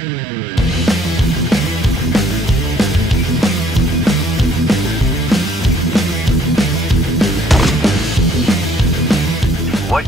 What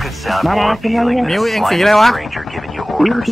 could sound Mama, more appealing than a eng slimy xỉ đây quá. stranger giving you orders?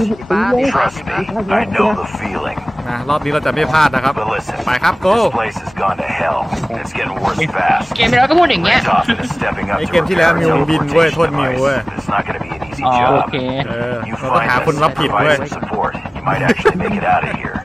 Trust me, I know the feeling. นะรอบนี้เราจะไม่พลาดนะครับ But listen, ไปครับโก this place has gone to hell. and It's getting worse fast. เกมไปแล้วก็พูดอย่างเงี้ย Toffin is stepping up ไอ้ to เกมที่แล้ว repair มิว a บินเว้ยโทษ teleportation มิวเว้ย device. It's not going to be an easy อ๋อโอ job. เคเออ You เราต้อง find หา us คนรับ some ผิดเว้ย device and support. You might actually make it out of here.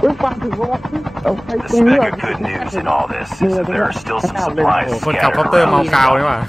เฮ้ยฟังถึงว่าเอาไป The ตรงนี้ speck of good news in all this is that there are still some supplies โอ้โหคนขับ scattered คอปเตอร์เมา around. กาวนี่หว่า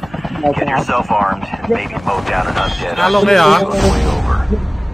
Get yourself armed and maybe mow down an undead Ah, long đây hả? on the way over.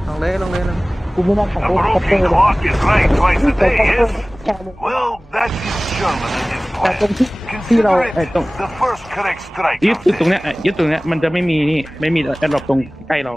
ลงเลยลงเลยลง กูไม่น่าขับรถคอปเตอ broken ร์เลย clock is right twice a day, yes? แค่นี้ Well, that is German in his แต่ตรง plan. ที่ที่เรา Consider ไอ้ตรง it the first correct strike ยึด of ยึดตรง this. เนี้ยอะยึดตรงเนี้ยมันจะไม่มีนี่ไม่มีแอดดรอปตรงใกล้เรา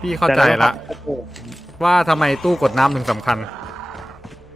พี่เข้าใจละว่าทำไมตู้กดน้ำถึงสำคัญ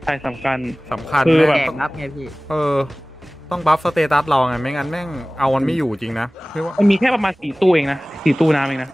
ใช่สำคัญสำคัญคือแม่แบงแจบกนับไงพี่เออต้องบัฟสเตตัสเราไงไม่งั้นแม่งเอามันไม่อยู่จริงนะพี่ว่ามันมีแค่ประมาณสี่ตู้เองนะสี่ตู้น้ำเองนะ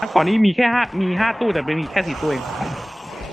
ถ้าก่อนนี้มีแค่ห้ามีห้าตู้แต่เป็นมีแค่สี่ตู้เอง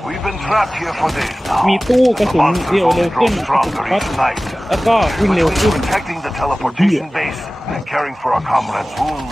We've been trapped here for days now. มีตู้กระ The สุน monsters เร็ว only เร็ว grow ขึ้นกระสุน stronger ช็อต each night. แล้วก็วิ่งเร็ว Between ขึ้น protecting the teleportation base and caring for our comrades' wounds,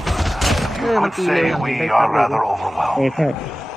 you Yeah, could but say the- we the- are rather เออ overwhelmed. ใช่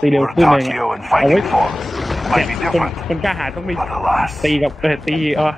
ตีเร็ว We're ขึ้นเลยไง Tokyo and เอาไว้ fighting for it might be เนี่ยคน different, คนกล้าหาญต้องไป but alas, ตีกับเออตีเออ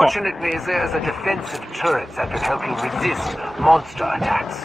Fortunately, there's a defensive turret that can help you resist monster attacks.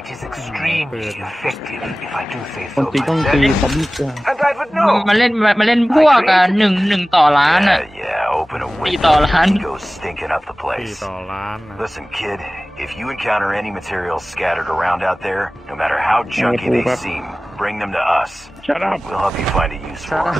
It is extremely effective, if I do say คน so ตีต้องตี myself. ตอมบี้เกาะ And I would know. มาเล่นมาเล่นพวกอ่ะหนึ่งหนึ่งต่อล้านอ่ะ Yeah, yeah, open a Đi window tỏ là hắn. and go stinking up the ตี place. ต่อล้านนะ Listen, kid, if you encounter any materials scattered around out there, no matter how junky they Pull back. seem, bring them to us. Shut up We'll help you find a use ชา for ด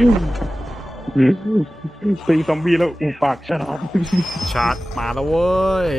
them. ตีซอมบี้แล้วอูปากฉลามชาร์จมาแล้วเว้ย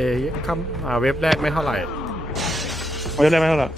คำอ่าเว็บแรกไม่เท่าไหร่เว็บแรกไม่เท่าไหร่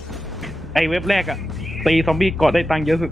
ไอเว็บแรกอะตีซอมบี้เกาะได้ตังค์เยอะสุด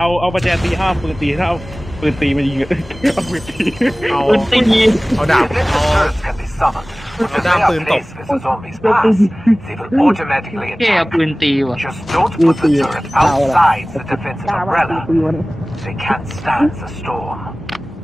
เอาเอาประแจตีห้ามปืนตีถ้าเอาปืนตีมายิงอะเอาปืนตีเอาปืนตีเอาดาบ Defensive เอา turrets can be summoned. But if Đam they areปืนตบ placed where the zombies pass, they will automatically แกเอา attack. ปืนตีว่ะ Just don't put the turret outside the defensive กล้าว่าตี umbrella. ตีวันนี้ They can't stand the storm.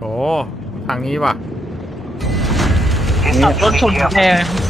โอ้ทางนี้ว่ะ ขับ รถ Be ชน careful. แก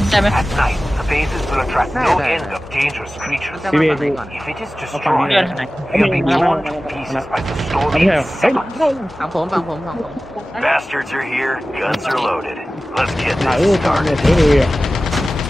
ใช่ไหม At night, the bases will attract no Này, này, end này. of dangerous มัน creatures. จะมาฝั่งไหนก่อน If it is ฝั่งนี้ เดือน destroyed, ไหน we'll be torn to pieces by the storm อันนี้ in เหรอเฮ้ย seconds. ฝั่งผมฝั่งผมฝั่งผม Bastards are here, guns are loaded. Let's get หาเอ this อตอนเนี่ย started. เท่เลยอะ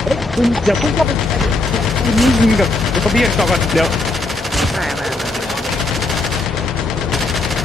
เฮ้ยคุณอย่าเพิ่งเข้าไปยิงยิงกับซอมบี้เกาะก่อนเดี๋ยว ไม่ไม่ไม่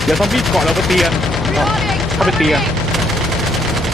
เดี๋ยวซอมบี้เกาะเราไปตีกันเข้าไปตีกัน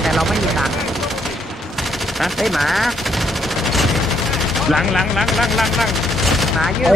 แต่เราไม่มีตังค์ ฮะเฮ้ยหมาหลังหลังหลังหลังหลังหลังหมาเยอะไป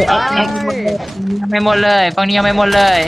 ยังไม่หมดเลยฝั่งนี้ยังไม่หมดเลย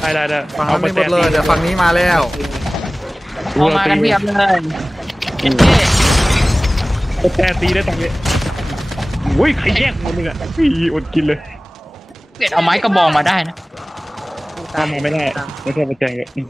ได้ได้ได้ฝั่งนั้นไม่หมดเลยเดี๋ยวฝั่งนี้มาแล้วเอามากันเพียบเลยเอ๊ะประแจตีได้ตรงนี้อุ้ยใครแย่งคนนึงอะอีอดกินเลยเปลี่ยนเอาไม้กระบองมาได้นะทำไม่ได้ไม่ใช่ประแจเลยอืม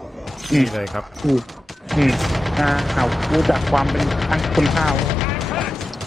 นี่เลยครับอืม อืมอ่าเอารู้จักความเป็นทั้งคนข้าว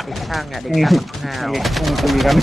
เด็กช่างอะเด็กช่างมันห้าวเด็กช่างตีกัน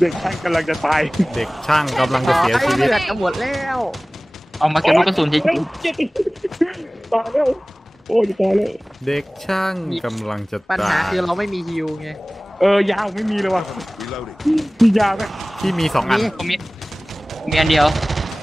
เด็กช่างกำลังจะตายเด็กช่างกำลังจะเสียชีวิตเลือดจะหมดแล้วเอามาเก็บลูกกระสุนเฉยตายแล้วโอ้ยตายแล้วเด็กช่างกำลังจะปัญตาหายคือเราไม่มีฮิวไงเออยาวไม่มีเลยว่ะมียาวไหมที่มีสองอันๆผมมีมีอันเดียว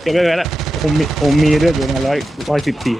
เก็บไว้เลยละผมมีผมมีเลือดอยู่มาร้อยร้อยสิบสี่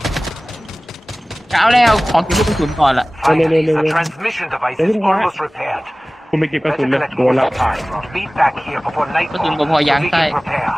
เช้าแล้วขอเก็บลูกกระสุนก่อนละ Finally, no, no, no. the transmission device Doesn't is work. almost repaired. คุณไปเก็บกระ Better สุนเลย collect โดน more แล้ว supplies. Meet back here before กระสุน nightfall ผมพอยาง so we ใต้ can prepare.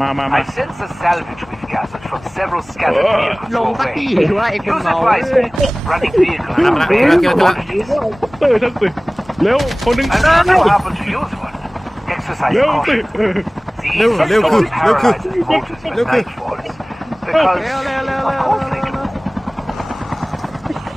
มามามา I sense the salvage we've gathered from several scattered vehicles ลง your สัก way. ทีหรือว่าไอ้คน Use เมา it เว้ย wisely. Running vehicles Làm will lại, fail làm lại, in làm lại. quantities. เตอร์ฉันสิเร็วคนหนึ่ง And if you happen to use one, exercise เร็วสิ caution. เออ The Lêu, insect lêu storm cư, lêu cư. paralyzes motors when Lêu cư. night falls. Because, เร็วเร็วเร็ว of เร็ว course they do.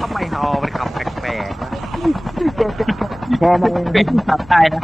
ทำไมฮ อมันขับแปลกๆวะมามาเป็นขับได้นะ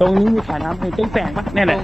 ตรงนี้มีขายน้ำให้ต้นแสงปะเนี่ยแหตรละง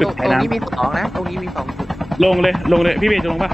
จุตดรงขายตรงน้ำ นี้มีสองนะ ตรงนี้มีสองจุดลงเลย ลงเลย พี่เบย์จะลงปะ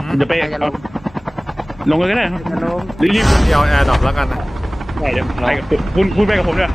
อืมผมจะไปใครจะลเอางลงเลยก็ได้จะลงรีบเดียว airdrop แล้วกันนะๆได้เดี๋ยวไปกับคุณคุณไปกับผมด้วย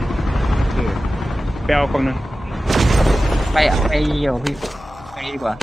ไปเอากล่องหนึ่งโไปอะไปเดี๋ยวพี่ไปดีกว่า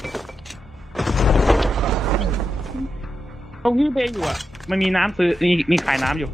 ตรงที่เบย์อยู่อะ มันมีน้ำซื้อมีมีขายน้ำอยู่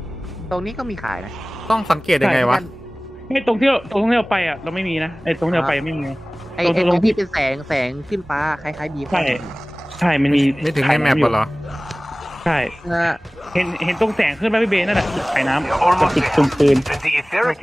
ตรงนี้ก็มีขายนะต้องสังเกตยังไงวะไม่ตรงที่เราตรงที่เราไปอะเราไม่มีนะไอ้ตรงที่เราไปไม่มีนะไอ้ตรงไอ้ตตรรงงที่เป็นแสงแสงขึ้นฟ้าคล้ายๆดีใช่ใช่มันมีไม่ถึงในขายแมน้ำปอยู่เหรอใช่เออเห็นเห็นตรงแสงขึ้นไหมพี่เบย์นั่นแหละขายน้ำ We're กระ almost ติก there. ตุนปืน And the etheric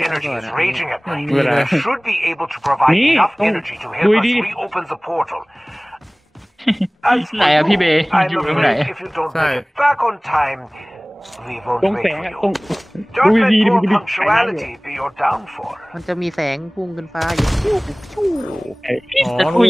ไหนอะพี่ you, เบย์ I'm อยู่ตรงไหน afraid if you don't Sai. make it back on time, we won't ตรงแส wait ง for อะตรง you. ดู Don't ดี let ๆดู poor ดีๆขายน้ำอยู่ punctuality be your downfall. มันจะมีแสงพุ่งขึ้นฟ้าอยู่ฟิวฟิวอ๋อรู้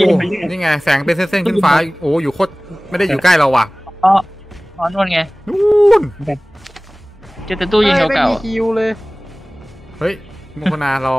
นี่ไงแสงเป็นเส้นๆขึ้นฟ้า โอ้อยู่โคตรไม่ได้อยู่ใกล้เราว่ะอ๋ออ๋อนู่นไงนู่นเจอแต่ตู้เย็นอ้ไม่เก่ามีฮิวเลย เฮ้ยมุคนาเรา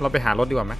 เราไปหารถดีกว่าไหม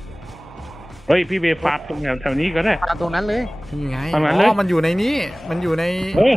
เฮ้ยพี่เบย์ฟาร์มตรงแถวแถวนี้ก็ได้มาตรงนั้นเลยนี่ไงทำงานอ๋เลยอมันอยู่ในนี้ มันอยู่ในเฮ้ย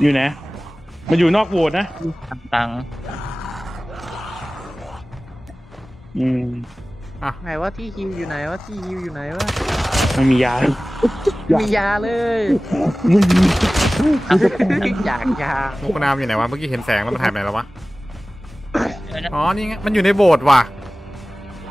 อยู่ไหนมันอยู่นอกโหวตนะๆตังค์อืมไหนว่าที่ฮิวอยู่ไหนว่าที่ฮิวอยู่ไหนวะไม่มียามียาเลยอยากยามุกนามอยู่ไหนวะ เมื่อกี้เห็นแสงแล้วมันหายไปไหนแล้ววะ อ๋อ นี่ไง มันอยู่ในโบสถ์ว่ะ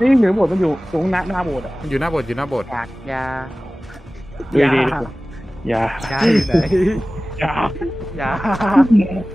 นี่เหนือโหวตมันอยู่ตรงหน้าหน้าโหวตอะมันอยู่หน้าโบสถ์อยู่หน้าโบสถ์อยากยาดูดีๆยายาอยู่ไหนยายา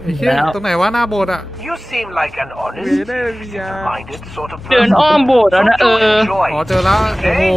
ไอ้เหี้ยตรงไหนวะหน้าโบสถ์อะ You seem like an honest, Really, yeah. business-minded sort of เดิน person. อ้อมโบสถ์แล้ว So นะเอ do อ enjoy. อ๋อเจอแล้วโอ้โห Today,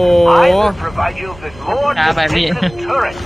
I will provide you with more Ah, by me. defensive turrets.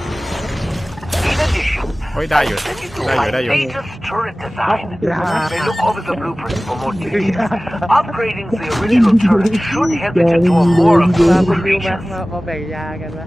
In addition, เฮ้ยได้อยู่ send you to ได้อยู่ my ได้อยู่ latest turret design. You may look over the blueprints for more details. Upgrading the original turret should help it into a more มา affordable เป็นฮิวมา region. มามาแบ่งยากันวะ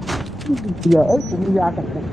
เดี๋ยวเอ้ยผมมียากับผม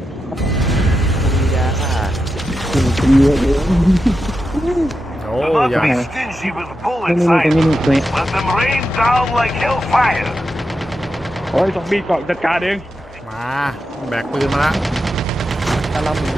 มียาอ่ะ โอ้ Do not ยัง be stingy with นี่ bullets, นี่ตรงนี้ Simon. นี่ตรงนี้ Let them rain down like hellfire. โอ้ยซอมบี้เกาะจัดการเอง มา แบกปืนมาละ ถ้าเรามี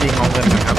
ยิงเอาเงินนะครับ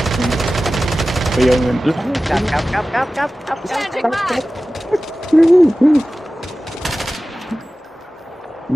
ไปเอาเงินกับกับกับกับกับกับกับ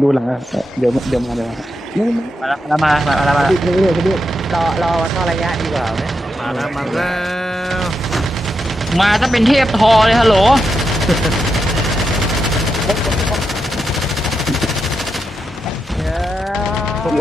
ดูหลังอะเดี๋ยวเดี๋ยวมาเดี๋ยวมามาแล้วมาแล้วมาแล้วมาแล้วรอรอวันเท่าระยะดีกว่าไหมมาแล้วมาแล้วมาถ้าเป็นเทพทอเลยฮัลโหล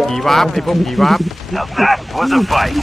ผีวาร์ปไอพวกผีวาร์ป Now that was a fight.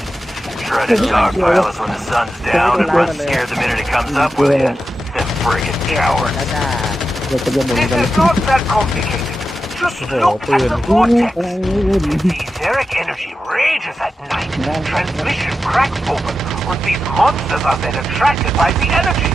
Shredded stockpile us when the sun's down and run scared the minute it comes up with it. Friggin' coward. แล้วจ้า It is not that complicated. Just Oh, look at the brilliant. vortex. The etheric energy rages at night. Transmission cracks open when these monsters are then attracted by the energy.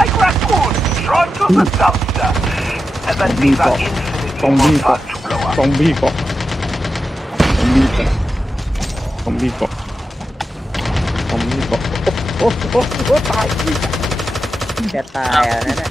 Like raccoons drawn to the dumpster. And then these are infinitely more fun to blow up. ซอมบี้เกาะซอม บี้เกาะซอมบี้เกาะซอมบี้เกาะโอ้โหโอ้ตายแกตายอะนั่นแหละ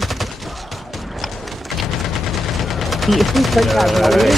พี่ไปกลางเอ้ย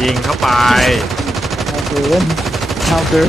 ยิงเข้าไปเกินเอาเกิน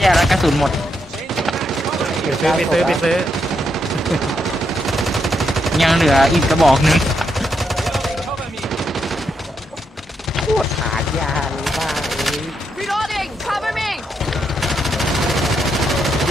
แย่แล้วกระสุนหมดไปซื้อไปซื้อไปซื้อยังเหลืออีกกระบอกหนึง โคตรหายาเลยบ้าเลย Reloading! Cover me!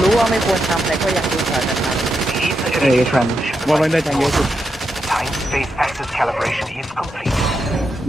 รู้ว่าไม่ควรทำแต่ก็ยังดูสถานการณ์ The เออ energy ท transmission ำว่ามันได้จังเยอะสุด Time-space axis calibration is complete.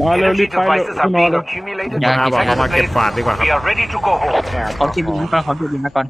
มาเร็วรี Energy บไปเร็ว devices คุ are ณนอน being เร็ว accumulated. มาบอกเรามาเก็บฝาดดีกว่าครับ We are ready to go home. ขอเก็บยิงก่อนขอเก็บยิงมาก่อน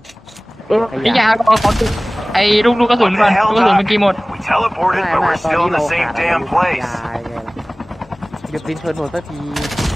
เออไอ้ยาก่อนขอเก็บไอ้ลูกลูกกระสุนก่อนลูกกระสุนเมื่อกี้หมด We teleported, ไม่ but ไม่ we're ตอน still นี้ in เรา the หา same อะไร damn ยา place. ไงหยุดดินเชิญหมดสักที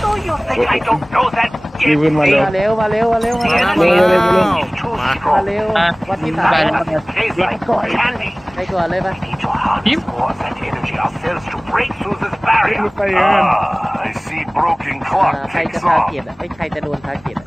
So you think I don't know that มีปืนมาเร็ว มาเร็วมาเร็วมาเร็วมา The เร็ว enemy มาแล้ว is too มามา strong. เร็วอะวันที่ไปสามแล้ว It tastes like candy. ไปก่อนเลยปะ We need to harness more of that energy ourselves to break through this barrier. Ah, I see broken อ่า clock ใครจะ ticks ทา off. เกียรติอะไม่ใครจะโดนทาเกียรติอะ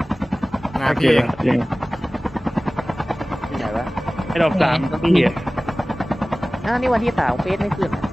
งานโอเคพี่เองยังที่ไหนวะให้ดอกสามพี่อ้าวนี่วันที่สามเฟซไม่ขึ้นอะ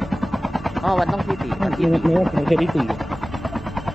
อ๋อวันต้องที่สี่วันที่นี่สี่นี่คือที่สี่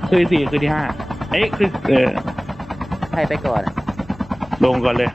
คือสี่คือที่ห้าเอ้ยคือเออใครไปก่อนอะลงก่อนเลย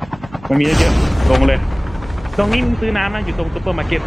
มันมีเยอะๆลงเลย ตรงนี้มึงซื้อน้ำนะอยู่ตรงซุปเปอร์มาร์เก็ต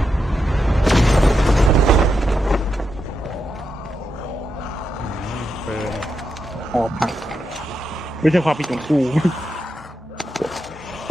เปิดอ๋อผักไม่ใช่ความผิดของกู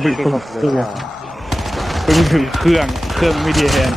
ไม่ใช่ความผิดของกูเป็นถึงเครื่องเครื่องไม่ดีแทน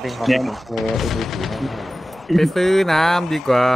เป็นความเป็นของเธอเป็นมือถือนั่นเองไปซื้อน้ำดีกว่า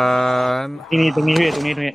นี่นี่ตรงนี้พี่ตรงนี้ตรงนี้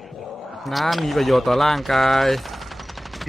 น้ำมีประโยชน์ต่อร่างกาย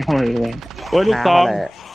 โอ้ยโอ้ยลูกซอง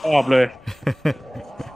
ชอบเลย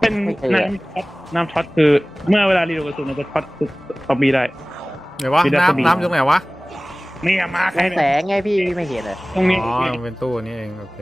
เป็นน้ำช็อตน้ำช็อตคือ เมื่อเวลา reload กระสุนมันจะช็อตซอมบี้ได้ ไหนวะ มีดัชนี น้ำน้ำตรงไหนวะนี่อะมาใครแสเนี่ยงไงพี่พี่ไม่เห็นเลยตรงนี้อ๋อ มันเป็นตู้นี่เอง โอเค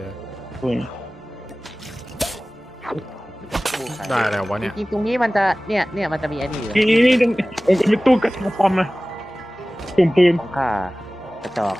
อุ้ยได้แล้ววะเนี่ย จริงๆตรงนี้มันจะเนี่ยเนี่ยมันจะมีไอ้นี่อยู่นี่นี่นี่ตรงเอ้ยเป็นตู้กระชาปอมนะตุ่มปืนของข้ากระจอก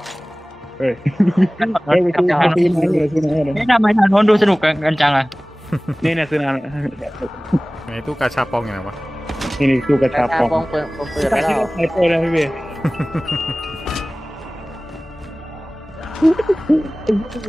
เฮ้ยเฮ้ยไปซื้อไปซื้อน้ำเลยซื้อน้ำเลยนี่ทำไมทางโน้นดูสนุกกันจังอะนี่เนี่ยซื้อน้ไหนตู้กาชาปองอยู่ไหนวะำนี่นี่ตู้กระกระชาชาปอมปองเปิดเปิดกไประแล้ชาวไซเปอร์แล้วพี่เบย์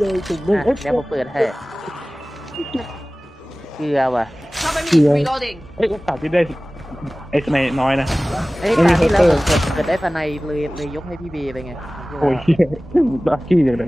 เลยถึงเรื่องอะเอ๊ะเดี๋ยวผมเปิดให้เกลือว่ะ Cover me. Reloading. เอ้ยโอกาสที่ได้ ไอ้สไนน้อยนะ เอ้ยไม่มีตาที่แล้วเซผอร์มเกิดเกิดได้สไนเลยเลยยกให้พี่เบย์ไปไงโอ้ยลักกี้อย่างไร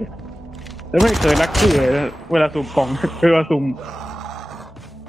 แล้วไม่เคยลักกี้เลยเวลาสุ่มกล่อง เวลาสุ่ม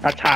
อาชา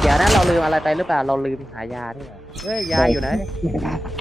เดี๋ยวนั้นเราลืมอะไรไปหรือเปล่าเราลืมหายาด้วยเฮ้ยยาอยู่ไหน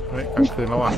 เฮ้ยกลางคืนแล้วอะ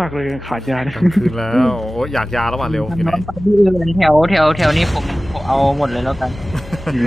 มากเลยขาดยาเนี่ยกลางคืนแล้วโอ้ยอยากยาแล้วว่ะเร็วอยู่ไหนที่อื่นแถวแถวแถวนี้ผมผมเอาหมดเลยแล้วกัน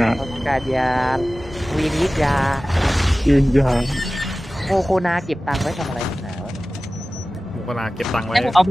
นะต้องการยา วีนิดยายืนยาโมโคนาเก็บตังค์ไว้ทำอะไรนักหนาวะหมูกนาเก็บตังค์ไว้ให้ผมเอาไป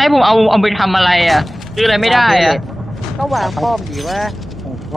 ให้ผมเอาเอาไปทำอะไรอะ ซื้ออะไรไม่ได้อะ ก็วางป้อมดีว่า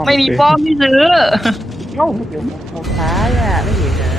ไม่มีป้อมที่ซื้อเอ้าเดี๋ยวผมท้ายอะไม่เห็นนะ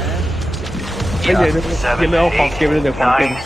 ไม่เดี๋ยวเดี๋ยวเราเอาของเก็บเลยเดี๋ยวของเก็บ Nine.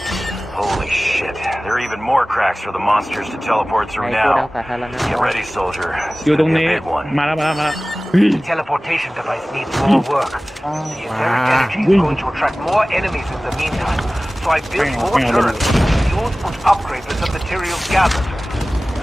Holy shit. There are even more cracks for the monsters to teleport ใน through โกดัง now. สาธารณะ Get ready, soldier. It's อยู่ตรง gonna be นี้ a big one. มาแล้วมาแล้วมาแล้ว The teleportation device needs more work. The etheric Ah. energy is going to attract more enemies in the meantime. So I built more Hang on, turrets to use and upgrade with the materials gathered.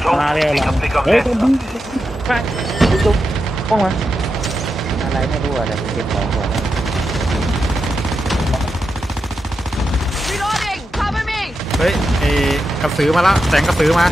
Don't Ah, there make a we bigger go. mess. of it. ป้องมา อะไรไม่รู้อ่ะแต่ผมเก็บของก่อน เฮ้ยไอ้กระสือมาละแสงกระสือมา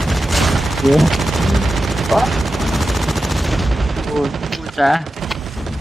ดูจ้ะ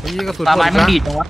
เฮ้ยกระสุนปลาไม้หมมันดดีละดจังวะ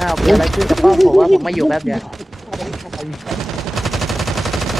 อ้าวเกิดอะไรขึ้นกับป้อมผมว่าผมไม่อยู่แป๊บเดียว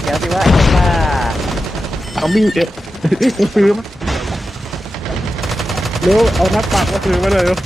เดี๋ยวสิว่าไอ้ว่าเอามีดเอ๊ะซื้อมาเร็วเอานักปักมาซื้อมาเลยเร็ว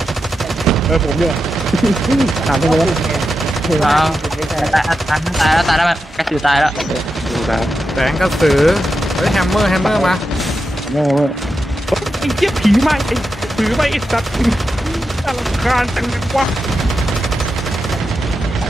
เออผมเนี่ยถามไปเลยอ้า วไม่ใช่ตายตายตายแล้วตายแล้วมันกระสือตายแล้วดูนะแสงกระสือเฮ้ยแฮมเมอร์แฮมเมอร์มาแม่ว่าไอ้เจี๊ยบผีมาไอ้ถือไปไอ้สัตว์อลังการจังเลยวะ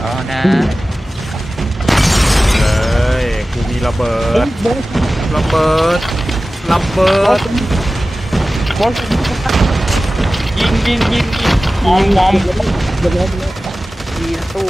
อ๋อนะเลยกูมีระเบิดระเบิดระเบิดบอลยิงยิงยิงยิงมอมมอม ยีนตู้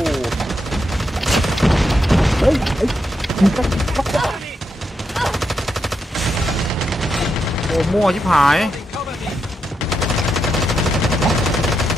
โอ้มั่วชิบหาย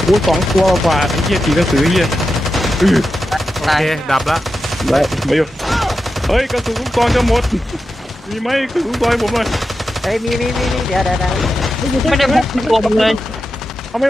กูสองตัวกว่าไอ้เหี้ยผีกระสือเหี้ยอือโอตายเคดับละได้ไม่อยู่เฮ้ยกระสุนลูกซองจะหมด มีไหมกระสุนลูกซองให้ผมหน่อยเฮ้ยมีมีมีมีเดี๋ยวเดี๋ยวเดี๋ยวไม่ได้พกตัวมันเลยเอาไหม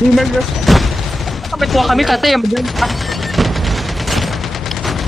มีไหมเนี่ย ต้องเป็นตัวคามิคาเซ่มันเดิน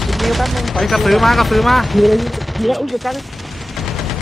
คุณนิวแป๊บนึงเฮ้ยกระสือมากระสือมามีอะไรมีแล้วอุ้ยจะกัน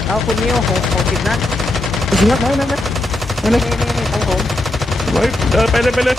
เอาคุณนิวหกหกสิบนัดถึงแล้วไหนไหนไหนนี่นี่นี่ของผมเฮ้ยเดินไปเลยไปเลย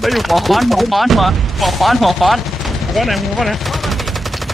ได้อยู่หัวค้อนหัวค้อนหัวหัวค้อนหัวค้อนหัวข้อไหนหัวข้อไหน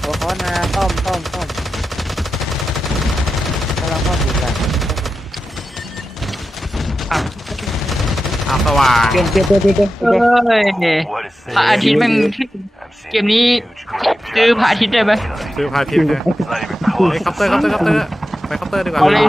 หัวค้อนมาต้อมต้อมต้อมกำลังต้อมอยู่กัน อะสว่างเตรียมเตรียมเตรียมเตรียมเตรียมเอ้ย What is พระอา this? ทิตย์แม่ง I'm seeing เกมนี้ huge grave ซื้อพระอาทิตย์ได้ไหมซื้อพาทิตย์เลย It's not even เฮ้ย close. คัพเตอร์คัพเตอร์คัพเตอร์ไปคัพเตอร์ดีกว่าเอาเลย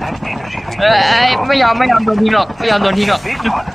That energy เอ้ยเอ้ยไม่ยอมไม่ยอมโดนทิ้งหรอกไม่ยอมโดนทิ้งหรอก big one.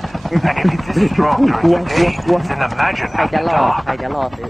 And if it's this strong during the day, then imagine ใครจะ after รอ dark. ใครจะรอซื้อ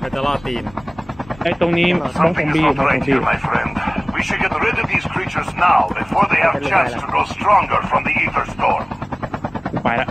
ไปจะล่อตีนไอ้ตรงนี้น้องซอม Something is บี้ not น้องซอม right บี้ here, my friend. We should get rid of these creatures now before they have a chance to grow stronger from the ether storm. ไปละ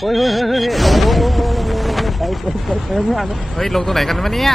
เฮ้ยเฮ้ยเฮ้ยเฮ้ยลงลงลงลงลงลงไปไปไปไปไม่ทัน เฮ้ยลงตรงไหนกันวะเนี่ย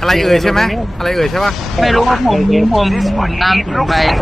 อะไรเอ่ยใช่ไหมอะไรเอ่ยใช่ปะ ไม่รู้ว่าผมผม This one, ตาม it ถึง looks ไป like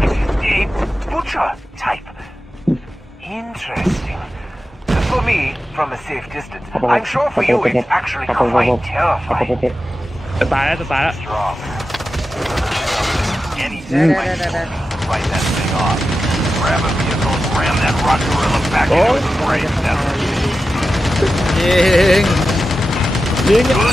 a butcher type. Interesting. For me, from a safe distance, I'm sure for you it's actually quite ปะ terrifying. ปะจะตายแล้วจะตายแล้ว Strong. Any ได้ได้ได้ได้ fight that thing off. Grab a vehicle and ram that rock gorilla back into its brain cell. เอง Good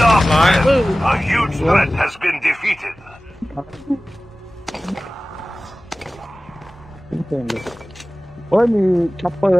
job, Right. man. A huge threat has been defeated. เต็มเลยโอ้ยมีช็อปเปอ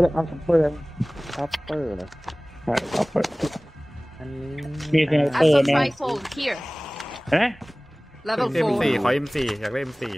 ร์เลยเอาช็อปเปอร์ช็อปเปอร์เหรอใช่เอาไปอันนี้มีสไนเปอร์ Assault แม่ rifle here. เอ๊ะ Level เอ็ม 4. สี่ขอเอ็มสี่อยากได้เอ็มสี่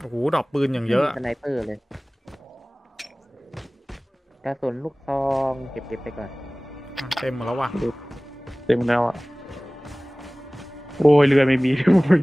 โอ้โหดอกปืนอย่างเยอะสไนเปอร์เลยกระสุนลูกซองเก็บเก็บไปก่อนอะเต็มหมดแล้วว่ะ เต็มแล้วอะ โอ้ยเรือไม่มีโอ้ย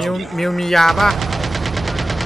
มิวมิวมียาปะ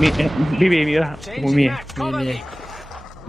มีเอ๊ะพี่เบมีแล้วผมมีมีมี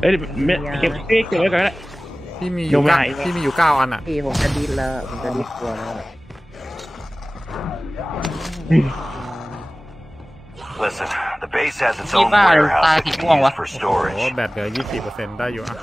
เอ้ยเม็ดเก็บเอ้ยเก็บไว้ก่อนก็ได้ พี่มีอเดี๋ยยู่วไม่เก้าได้พี่มีอยู่เก้าอันอะพี่ผมจะดิสแล้วผมจะดิสตัวแล้ว Listen, the base has its Di own ba, warehouse that tagi can ko be ang used wa- for โอ้ storage. แบตเหลือยี่สิบเปอร์เซ็นต์ได้อยู่อะ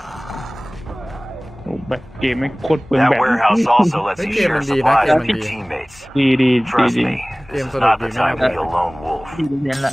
โอ้แบบเกมไม่โคตรเปลือง That แบบ warehouse also lets Hey, you Jim share and Dee, supplies Jim with and your Dee. teammates. ดีดีดี Trust ดี me, Jim this is sort not of the Dee, time to man. be a lone wolf. ที่เรียนละ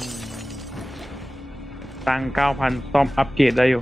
ตังเก้าพันซ่อมอัปเกรดได้อยู่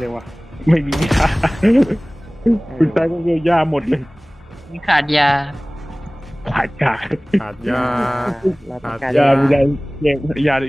เลยว่ะไม่มียาคุณตายก็เยียวยาหมดเลยมีขาดยาขาดยาขาดยาเราต้องขาดการยาไม่ได้เยียวยาดิ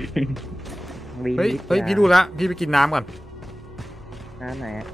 วีเฮ้ยเฮ้ยพี่ดูละพี่ไปกินน้ำก่อนน้ำไหนอะ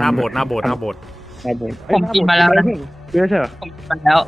หน้าโบสถ์หน้าโบสถ์หน้าโบสถ์น้าโบสถ์ผมกินมาแล้วนะเยอะเถอะผมกินมาแล้ว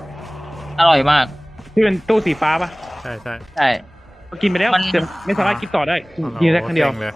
อร่อยมากที่เป็นตู้สีฟ้าป่ะใช่ใช่ใช่กินไปแล้วมันแต่ไม่สามารถกินต่อได้อ๋อกินได้ครั้งเดียวจ๋เลย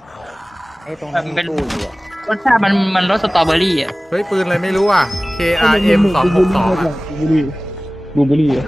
ไอ้ตรงนั้นมันเป็นตู้อยู่อะ รสชาติมันมันรสสตรอเบอรี่อะเฮ้ยปืนอะไรไม่รู้อะ KRM สองหกสองอะบลูเบอรี่บลูเบอรี่อะ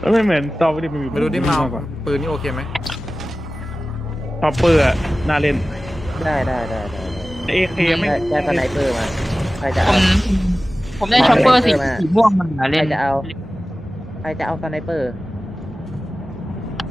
แล้วไม่เหมือนตอไม่ได้มันมีไม่รู้ที่เมากกว่าปืนนี่โอเคไหมท็อปเปอร์อะน่าเล่น ได้ได้ได้ได้เอเคไม่ได้ได้สไนเปอร์มาใครจะผเอามผมได้ช็อปเปอร์สีมาสีม่วงมาใครเล่นจะเอาใครจะเอาสไนเปอร์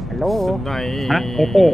ฮัลโหลปืนไหนฮะโอโต้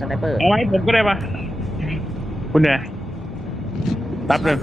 สไนเปอร์เอาไว้ผมก็ได้ปะ คุณเนี่ยรับเลยผ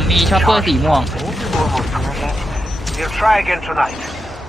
มมีช็อปเปอร์สีม่วง Almost complete. We'll try again tonight.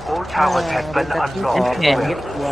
All towers have been unlocked. Okay.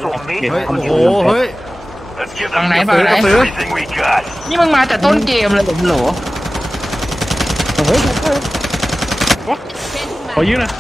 So maybe เฮ้ย we โอ้ can โห เฮ้ย Let's give ฝั่ง them ไหน the ฝั่งไหนซื้อ everything we got. นี่มึงมาแต่ต้นเกมเลยผมโหลเฮ้ยเฮ้ยขอยืมหนะ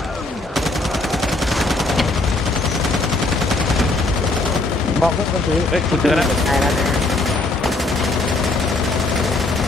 บอกให้คนซื้อเอ้ยคุณเจอแล้วได้แล้วนะ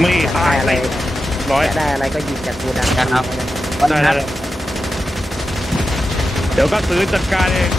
ไม่ตายได้อะไรร้อยได้อะไรก็หยิบจากกูดังนะครับได้ได้ได้เดี๋ยวก็ซื้อจัดการเอง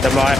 เรียบร้อย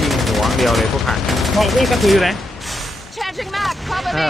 ยิงหัวเดียวเลยพวกหันพอเอ้ยก็ซื้ออยู่ไหน Charging mag. Cover me.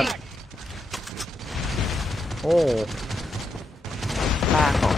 โอ้บ้าของ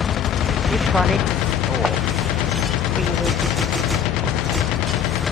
อิสคอนิกโอ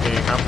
เคครับ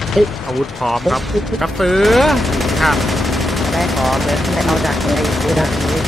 อาวุธพร้อมครับกระสือครับได้ของเลยได้เอาจากไอ้กูดังนี้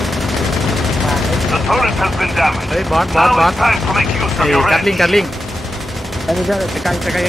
วางไว้ The turret has been damaged. เฮ้ยบอสบอส Now บอส it's time to make use ไอ้ of your กัดลิง range. กัดลิงอันนี้ได้จะไกลจะไกล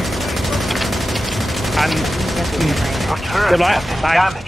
อันแค่ตัวไหน Your turret Good luck. has been Bye. damaged.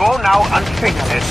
Go now and fix it.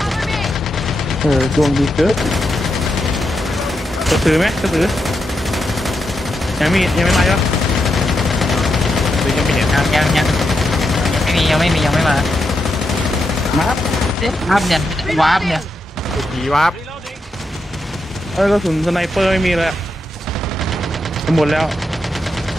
Cover me. เออดวงดีเกินจะซื้อไหมจะซื้อยังมียังไม่มาใช่ปะ หรือยังไม่เห็นยังยังยังไม่มียังไม่มียังไม่มามาครับเอ๊ะ warp เนี่ย warp เนี่ยผีวับเออกระสุน sniper ไม่มีเลยอะหมดแล้ว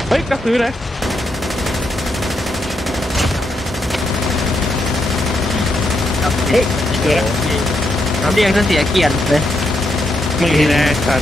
เฮ้ยก็ซื้อเลยเอ๊ะเอ๊ะเรียกซะเสียเกียรติเลยไม่มีแน่ชัด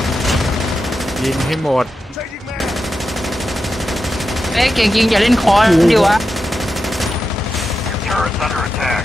ยิงให้หมด เอ้ยเก่งจริงอย่าเล่นคอนดิวะ Turret's under attack.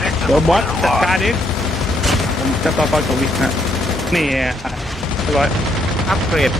Fix it เดี๋ยวบอส before จัด they're การ lost. ดิผมจะต่อตอนของวิกนะนี่อะเรียบร้อยอัปเกรด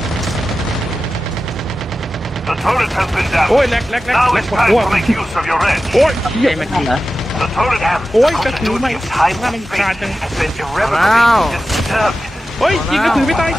The turret has been โอ้ย damaged. แลกแลกแลก Now แลก it's ปวด time หัว to make use of your edge. โอ้ยเหี้ยใช่ไม่ทันเหรอ The turret has Ôi, the cái thứ continuity mày- of time nó and mình space cài chân. has been Wow. irrevocably disturbed. เฮ้ยยิงกระสือไม่ตาย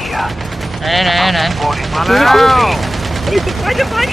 Here, ไหนไหนไหน transported มา to แล้ว เฮ้ยจะตายจะตาย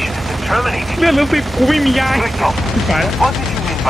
terminated. เลือดเหลือสิบกูไม่มียา Victor, ตายแล้ว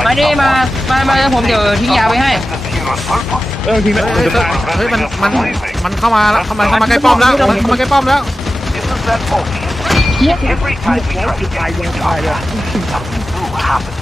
มาดิมา มา มาแล้วผมเดี๋ยวทิ้งยาไว้ให้ เออทีแล้วเฮ้ยจะตายเฮ้ยมันมันมันเข้ามาแล้วเข้ามาเข้ามาใกล้ป้อมแล้วมันเข้ามาใกล้ป้อมแล้ว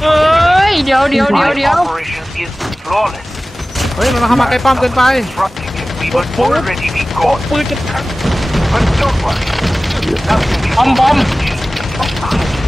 เอ้ยเดี๋ยวเดี๋ยวเดี๋ยวเดี๋ยวเฮ้ยมันเข้ามาใกล้ป้อมเกินไปปืนจะพัง But don't worry. Nothing we บอมบอม is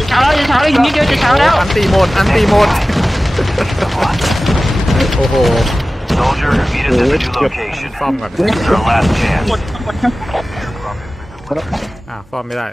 เช้าแล้วจะเช้าแล้วอีกนิดเดียวจะเช้าแล้วอันตีโหมด อันตีโหมด โอ้โห Soldier, meet us at the new location. ซ่อมก่อน It's our last chance. อ่าซ่อมไม่ได้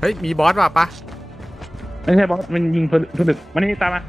เฮ้ย มีบอสว่ะปะไม่ใช่บอสมันยิงผลึกผลึกมันนี่ตามมา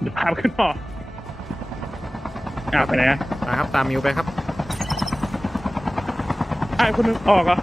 เดี๋ยวพาไปขึ้นหออ่าไปไหนอะนะครับ ตามมิวไปครับอ่าคนนึงออกเหรอ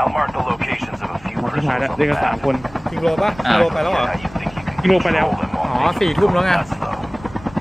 I'll mark the locations of a few สุดท้าย crystals แล้ว on เรียก the กันสาม map. คนกิโลปะกิโลไปแล้วเหรอ How you think you can กิโลไปแล้ว control them อ๋อ while สี่ทุ่มแล้วไง That's slow.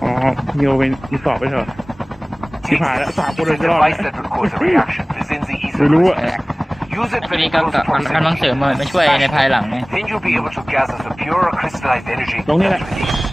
อ๋อโยเป็นรีสอร์ทไปเถอะ Take Phải đã this. phạm It's vào a rồi, device rồi. that records a reaction within the ไม่รู้ ether. อะ Use it อั when นนี้ in ก็ close กับมัน proximity. มันเสริมมามาช่วยในภายหลังไง Then you'll be able to gather the pure crystallized energy Đúng như that's này. released.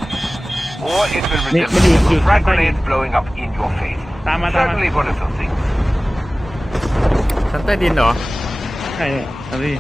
Or it will Nè, resist mình dùng- dùng frag tay. grenades blowing up in your face. ตามมาตามมา Certainly wonderful things. ชั้นใต้ดินเหรอ ใช่เนี่ยอันนี้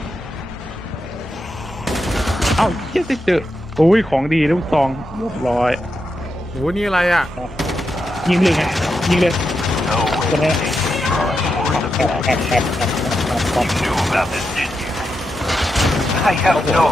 เอ้าเจ๊เจอโอ้ยของดีลูกซองเรียบร้อยโหนี่อะไรอะ ยิงเลยไงยิงเลย No way. ตัวนี้ You knew about this, didn't you? I have no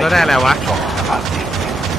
แล้วได้อะไรวะ about this.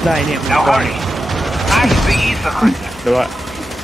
ได้เนี่ย Now hurry. Act the ether crystal. เดี๋ยวอะ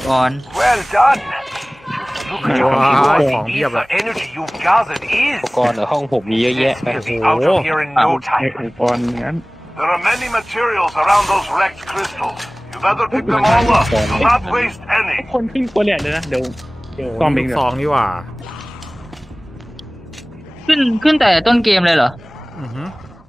ก่อน Well done. Look at how Wow, pure phòng the hiệp ether ạ. energy you've gathered is. ก่อนเหรอห้องผมมีเยอะแยะ We'll ไป be out of here in no ไอ้ time. อุปกรณ์งั้น There are many materials around those wrecked crystals. You better pick them all up. Do not waste any. คนขึ้นตัวแหลกเลยนะเดี๋ยวซอมเองลูกเดี๋ยซวองนี่หว่า ขึ้นขึ้นแต่ต้นเกมเลยเหรอ อือหือ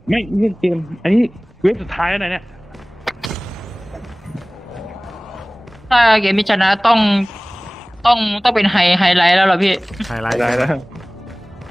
ไม่นี่เกมอันนี้ wave สุดท้ายแล้วนะเนี่ยถ้าเกมนี้ชนะต้อง ต้องต้องเป็นไฮไฮไลท์แล้วเหรอพี่ ไฮไลท์ได้แล้ว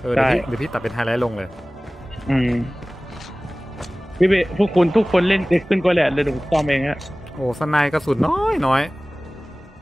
เออเดี๋ยวได้พี่เดี๋ยวพี่ตัดเป็นไฮไลท์ลงเลย อืมพี่เบพวกคุณทุกคนเล่นขึ้นตัวแหลกเลยเดี๋ยวผมซอมเองฮะโอ้สไนด์กระสุนน้อยน้อย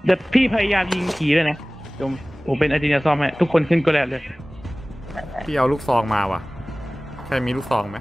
เดี๋ยวพี่พยายามยิงผีเลยนะเดี๋ยวผมเป็นอาจารย์ซอมให้ทุกคนขึ้นตัวแหลกเลย พี่เอาลูกซองมาว่ะ ใครมีลูกซองไหม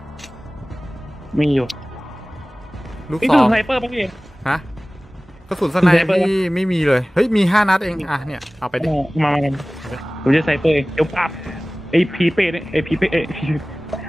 มีอยู่ ลูกนี่ซคือองสไนเปอร์ป่ะพี่ฮะ กระสุนสไนด์สไนเปอร์พี่ไม่มีเลย เฮ้ย มีห้านัดเอง อะ เนี่ย เอาไปดิ มามามาผมจะไซเปอร์เองเดี๋ยวปับไอ้ผีเปรตเนี่ยไอ้ผีเปรตเอ้ย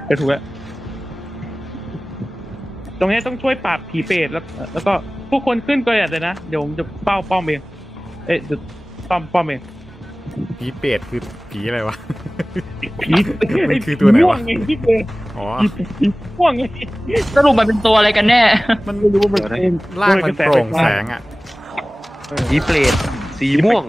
เดี๋ยวถูกแล้วตรงนี้ต้องช่วยปราบผีเปรตแล้ว แล้วก็ผู้คนขึ้นตัวแหลกเลยนะ เดี๋ยวผมจะเป้าป้อมเอง เอ๊ะจะป้อมป้อมเอง ผีเป็ดคือผีอะไรวะ ผีมันคือตัวไหนวะม่งไงพี่เปรตอ๋อผีม่วงไงสรุปมันเป็นตัวอะไรกันแน่ มันไม่รู้ว่ามันเป็นล่างมันโปร่งแสงอะผีเปรตสีม่วง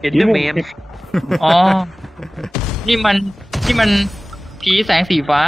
เอ็นเดอร์แมนอ๋อ นี่มันนี่มันผีแสงสีฟ้า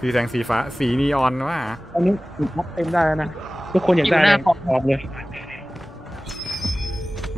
สีแสงสีฟ้า สีนีออนว่าอันนี้พับเต็มได้แล้วนะ ทุกคนอยากได้อยู่หเลน้ายคอมตอบเลย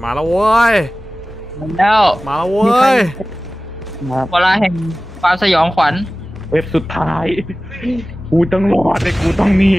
มาแล้วเว้ย แล้วมาแล้วเว้ยมาเวลาแห่งความสยองขวัญ เว็บสุดท้าย กูต้องรอดเลยกูต้องมี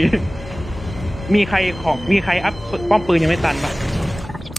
มีใครของมีใครอัพป้อมปืนยังไม่ตันปะ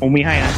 ผมมีให้นะ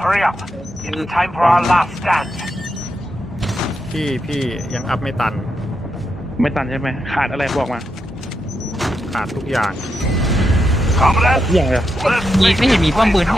Hurry up. It's time for our last stand. พี่พี่ยังอัพไม่ตัน ไม่ตันใช่ไหมขาดอะไรบอกมา ขาดทุกอย่าง อย่างเลยมีไม่เห็นมีป้อมปืนให้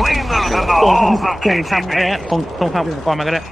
ตรงแข่งทำแอะตรงตรงทำอุปกรณ์มาก็ได้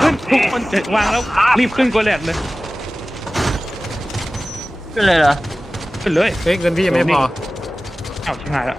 ขึ้นทุกคนเจะวางแล้วรีบขึ้นกดแลดเลยขึ้นเลยเหรอขึ้นเลยเฮ้ยเงินพี่ยังไม่พอเอ้าชิบหายแล้ว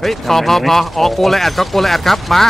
เฮ้ยพอพอพอออกโกเลแอดก็โกเลแอดครับมา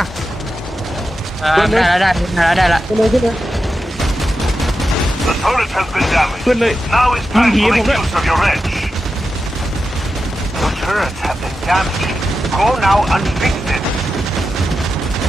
ได้แล้วได้ได้แล้วได้แล้วขึ้นเลยขึ้นเลย turret has been damaged. เพื่อนเลย Now it's time Here, to make here, use of your edge. Your turrets have been damaged. Go now and fix it.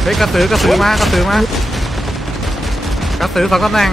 เฮ้ยกระสือกระสือมากระสือมากระสือสองตำแหน่ง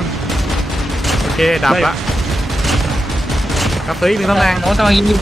โอเคดับละกระสืออีกหนึ่งตำแหน่งโน้ตกำลังยิงอยู่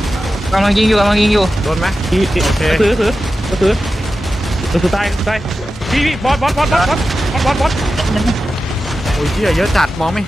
กำลังยิงอยู่กำลังยิงอยู่โดนไหมอีอีโอเคกระสือกระสือกระสือกระสือตายกระสือตายพี่พี่บอสบอสบอสบอสบอสบอสบอสโอ้ยเหี้ยเยอะจัดมองไม่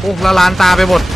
โอ้ละลานตาไปหมดค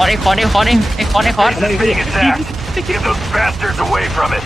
อร์ดไอ้คอร์ดไอ้คอร์ดไอ้คอร์ดไอ้คอร์ด It's being attacked. Give those bastards away from it.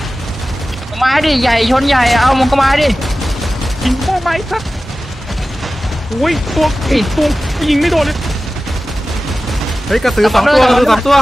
มาดิใหญ่ชนใหญ่เอามันก็มาดิยิงบ้าไหมสักโอ้ยตัวอีกตัวยิงไม่โดนเลยเฮ้ยกระสือสองตัวกระสือสองตัว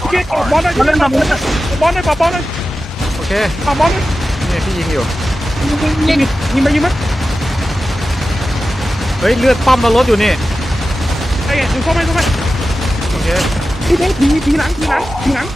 โอเคบอสหน่อยบอสหน่อยบอสหน่อยบอสหน่อยปาบอสหน่อยโอเคปาบอสหน่อยนี่พี่ยิงอยู่ยิงดิยิงไปยิงไปเฮ้ยเลือดป้อมเราลดอยู่นี่ไอ้ยิงเข้าไปเข้าไปโอเค ทีทีทีหลังทีหลังทีหลัง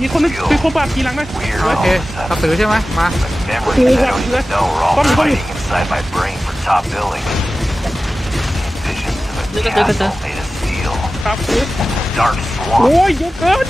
มีคนนึงมีคนบาดทีหลังไหมโอเคกระสือใช่ไหมมา Memories I don't even know are all Come, come. hiding inside my brain for top billing. Visions of a Look at this, castle made of steel. ครับ Dark โอ้ swamp. ยเยอะเกิน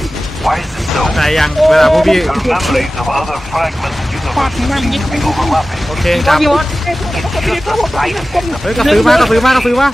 Why is it so? ใจยังเวลาพวกพี่ Your memories of other fragments of ปาด universes มันยิง overlapping. โอเคดับพี่วอส It's just a side effect. เฮ้ยกระสือมากระสือมากระสือมา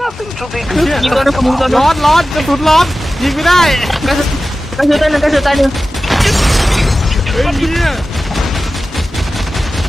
Nothing to be เชี่ยยิงตัวนึงยิงตัวนึงร้อนร้อนกระสุนร้อน ยิงไม่ได้กระสือกระสือตายหนึ่งกระสือตายหนึ่งเฮ้ยเหี้ย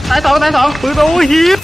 ตายสองตายสองปืนโอ้ฮีท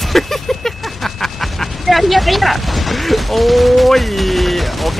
เฮียเฮียเฮียโอ้ยโอเค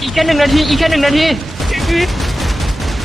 อีกแค่หนึ่งนาทีอีกแค่หนึ่งนาที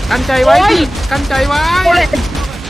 กันใจไว้โอ้ยกันใจไว้โอ้ย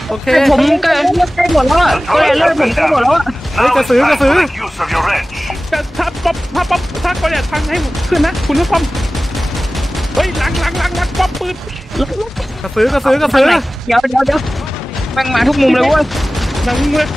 โอเคแต่ผมใกล้ใกล้หมดแล้วอะก็เลยเลิกผมใกล้หมดแล้วอะเฮ้ย Now กระ it's สือกระ time สื to อ make use of your edge. แต่ถ้าป๊อปถ้าป๊อปถ้าก็เนี่ยทางให้ผมขึ้นนะ คุณต้องซ่อมเฮ้ยหลังหลังหลังหลังป๊อปปืนกระสือกระสือกระสือเดี๋ยวเดี๋ยวเดี๋ยวแม่งมาทุกมุมเลยเว้ยหลังเลย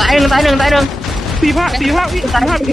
ตายหนึ่งตายหนึ่งตายหนึ่งสี่ห้าสี่ห้าวิสี่ห้าวิ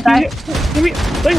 สี่วิเฮ้ย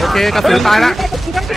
โอเคกระสือตายละ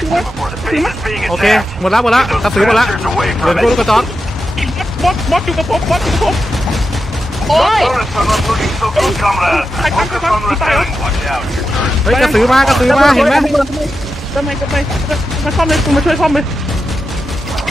Before the base is being โอเค attacked. หมดแล้วหมดแล้วกระสือหมดแล้ว Bastards away เหลือ from พวกลู it. กกระจอกบอสบอสอยู่กับผมบอสอยู่กับผม โอ้ย Turrets are not looking so good, comrade. Focus on repairing. Watch out. Your turret เฮ้ยกระสือมากระสือมาเห็นไหมทำไมทำไมมาซ่อมเลยคุณมาช่วยซ่อมเลย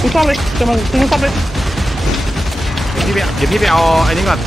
คุณซ่อมเลยจะมาคุณมาซ่อมเลยเดี๋ยวพี่ไปเดี๋ยวพี่ไปเอาไอ้นี่ก่อน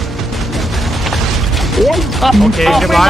โอเคเรียบร้อย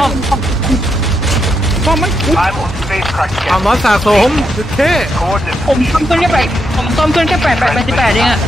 ซ่อมไหม I'm on spacecraft ความ scan. ร้อนสะสมโอเค Coordinates. ผมซ่อมขึ้นแค่แปดผมซ่อมขึ้นแค่แปดแปดแปดสิบแปดเองอะ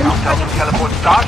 Countdown to teleport start.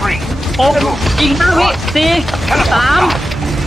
Three. หกอีกห้าวิสี่สาม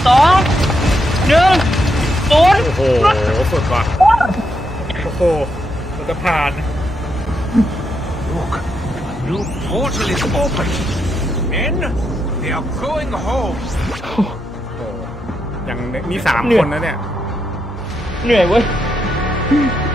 สองหนึ่งศูนย์โอ้โหสุดว่ะโอ้โหเราจะผ่าน New portal is open. Men, they are going home. โอ้โหอย่างนี่สามคนนะเนี่ย เหนื่อยเว้ย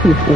โอ้โห